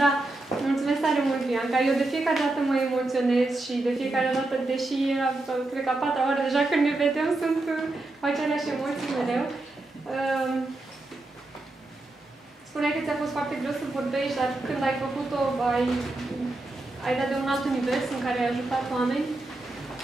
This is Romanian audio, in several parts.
Da, mulțumesc tare mult, Bianca. Eu de fiecare dată mă emoționez și de fiecare dată, deși era, cred că a patra oară deja când ne vedem, sunt cu aceleași emoții mereu. Um, spuneai că ți-a fost foarte greu să vorbești, dar când ai făcut-o, ai, ai dat de un alt univers în care ai ajutat oameni.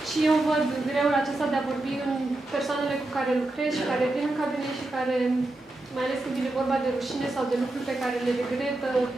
Și eu văd greul acesta de a vorbi în persoanele cu care lucrez și care vin în cabinet și care, mai ales când vine vorba de rușine sau de lucruri pe care le regretă, uh,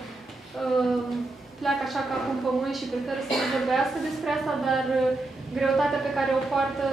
pleacă așa ca cu pământ și preferă să nu vorbească despre asta, dar uh, greutatea pe care o poartă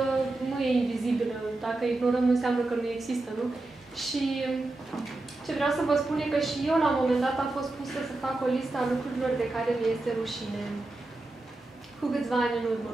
nu e invizibilă. Dacă ignorăm, nu înseamnă că nu există, nu? Și ce vreau să vă spun e că și eu, la un moment dat, am fost pusă să fac o listă a lucrurilor de care mi este rușine. Cu câțiva ani în urmă.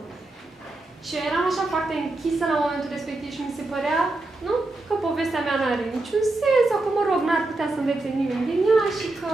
Și eram așa foarte închisă la momentul respectiv și mi se părea, nu, că povestea mea nu are niciun sens, sau că, mă rog, n-ar putea să învețe nimeni din ea și că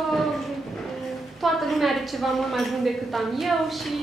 toată lumea are ceva mult mai bun decât am eu și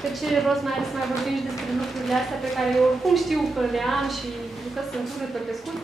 că ce rost mai are să mai vorbim și despre lucrurile astea pe care eu oricum știu că le am și că sunt urâtă pe scurt.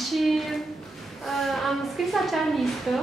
Și uh, am scris acea listă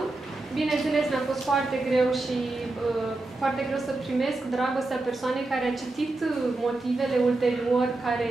Bineînțeles, mi-a fost foarte greu și uh, foarte greu să primesc dragostea persoanei care a citit uh, motivele ulterior, care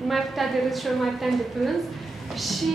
nu mai putea de râs și eu nu mai puteam de plâns. Și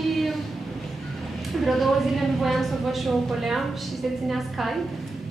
vreo două zile nu voiam să văd și o coleam și se ținea Sky.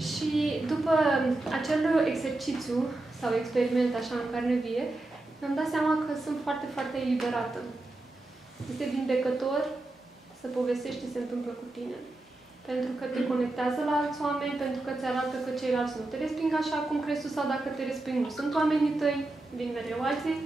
Și după acel exercițiu sau experiment așa în carne vie, mi-am dat seama că sunt foarte, foarte eliberată. Este vindecător să povestești ce se întâmplă cu tine pentru că te conectează la alți oameni, pentru că ți arată că ceilalți nu te resping așa cum crezi tu sau dacă te resping nu sunt oamenii tăi, vin mereu alții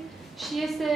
și este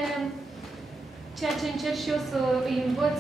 ceea ce încerc și eu să îi învăț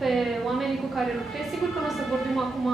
pe oamenii cu care lucrez. Sigur că nu o să vorbim acum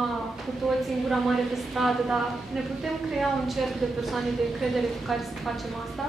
cu toți în gura mare pe stradă, dar ne putem crea un cerc de persoane de încredere cu care să facem asta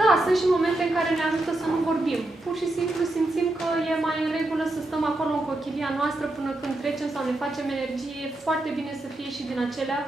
da, sunt și momente în care ne ajută să nu vorbim. Pur și simplu simțim că e mai în regulă să stăm acolo în cochilia noastră până când trecem sau ne facem energie. E foarte bine să fie și din acelea,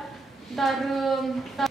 dar, dar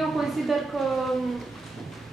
eu consider că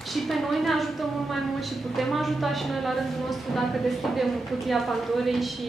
și pe noi ne ajută mult mai mult și putem ajuta și noi la rândul nostru dacă deschidem cutia Pandorei și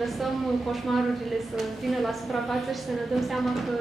lăsăm coșmarurile să vină la suprafață și să ne dăm seama că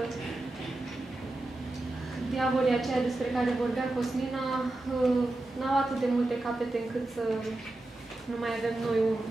diavolii aceia despre care vorbea Cosmina uh, n-au atât de multe capete încât să nu mai avem noi unul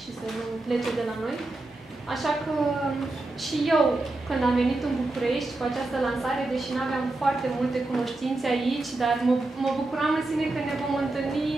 și să nu plece de la noi. Așa că și eu, când am venit în București cu această lansare, deși nu aveam foarte multe cunoștințe aici, dar mă, mă bucuram în sine că ne vom întâlni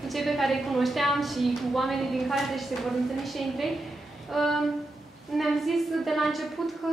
cu cei pe care îi cunoșteam și cu oamenii din carte și se vor întâlni și ei mi-am zis de la început că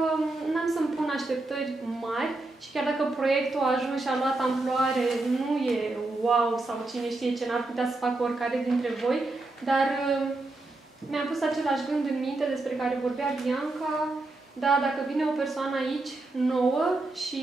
n-am să-mi pun așteptări mari și chiar dacă proiectul a ajuns și a luat amploare, nu e wow sau cine știe ce n-ar putea să facă oricare dintre voi, dar uh, mi-am pus același gând în minte despre care vorbea Bianca, da, dacă vine o persoană aici, nouă și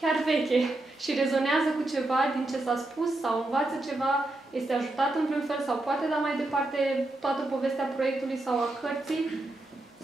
chiar veche și rezonează cu ceva din ce s-a spus sau învață ceva, este ajutat în vreun fel sau poate da mai departe toată povestea proiectului sau a cărții,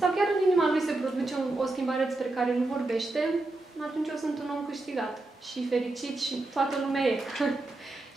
sau chiar în inima lui se produce o schimbare despre care nu vorbește, atunci eu sunt un om câștigat și fericit și toată lumea e.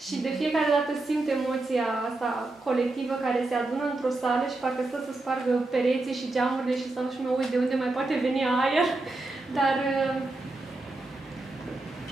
și de fiecare dată simt emoția asta colectivă care se adună într-o sală și parcă stă să spargă pereții și geamurile și să nu și mă uit de unde mai poate veni aer. Dar uh,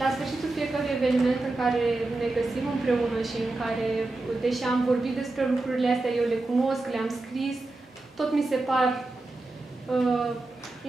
la sfârșitul fiecărui eveniment în care ne găsim împreună și în care, deși am vorbit despre lucrurile astea, eu le cunosc, le-am scris, tot mi se par uh,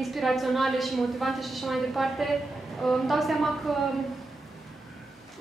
inspiraționale și motivante și așa mai departe, uh, îmi dau seama că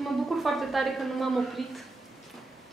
mă bucur foarte tare că nu m-am oprit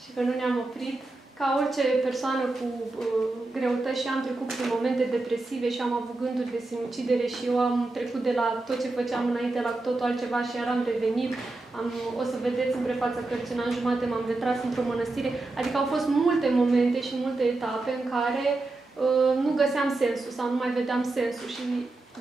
și că nu ne-am oprit. Ca orice persoană cu uh, greutăți și am trecut prin momente depresive și am avut gânduri de sinucidere și eu am trecut de la tot ce făceam înainte la totul altceva și iar am revenit. Am, o să vedeți în prefața cărții, în an jumate m-am retras într-o mănăstire. Adică au fost multe momente și multe etape în care Uh, nu găseam sensul sau nu mai vedeam sensul și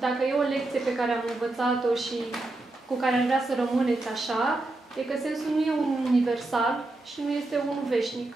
dacă e o lecție pe care am învățat-o și cu care am vrea să rămâneți așa, e că sensul nu e unul universal și nu este unul veșnic.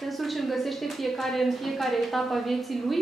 Sensul și-l găsește fiecare în fiecare etapă a vieții lui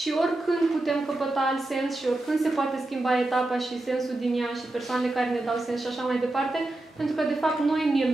și oricând putem căpăta alt sens și oricând se poate schimba etapa și sensul din ea și persoanele care ne dau sens și așa mai departe, pentru că de fapt noi ne-l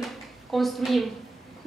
construim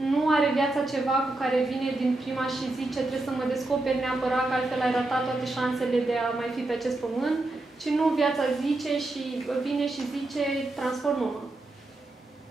nu are viața ceva cu care vine din prima și zice trebuie să mă descoperi neapărat că altfel ai ratat toate șansele de a mai fi pe acest pământ, ci nu viața zice și vine și zice transformă-mă.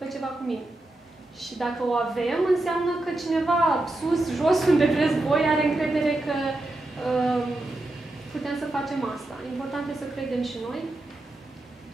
Fă ceva cu mine. Și dacă o avem, înseamnă că cineva sus, jos, unde vreți voi, are încredere că uh, putem să facem asta. Important e să credem și noi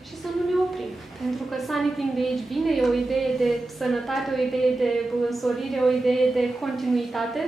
și să nu ne oprim. Pentru că Sanity in the Age vine, e o idee de sănătate, o idee de însorire, o idee de continuitate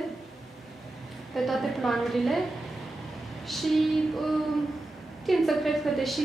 pe toate planurile și uh, tind să cred că deși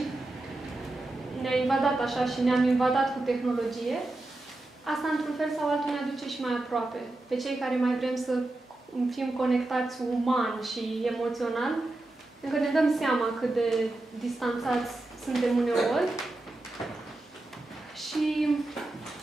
ne-a invadat așa și ne-am invadat cu tehnologie, asta într-un fel sau altul ne aduce și mai aproape. Pe cei care mai vrem să fim conectați uman și emoțional, încă ne dăm seama cât de distanțați suntem uneori. Și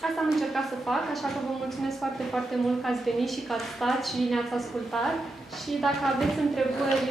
asta am încercat să fac, așa că vă mulțumesc foarte, foarte mult că ați venit și că ați stat și ne-ați ascultat. Și dacă aveți întrebări,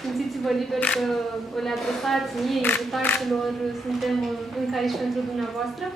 simțiți-vă liber să le adresați mie, invitaților, suntem încă aici pentru dumneavoastră.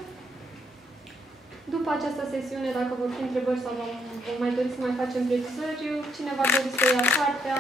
După această sesiune, dacă vor fi întrebări sau vom, vom mai dori să mai facem precizări, cineva dori să ia cartea,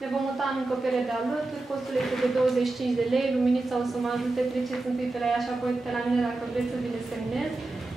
ne vom muta în încăpere de alături, costul este de 25 de lei, luminița o să mă ajute, treceți întâi pe la ea și apoi pe la mine dacă vreți să vi le semnez,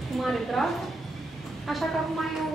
cu mare drag. Așa că acum eu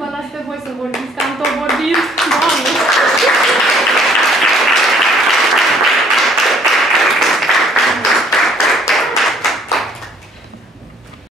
vă las pe voi să vorbiți, că am tot vorbit.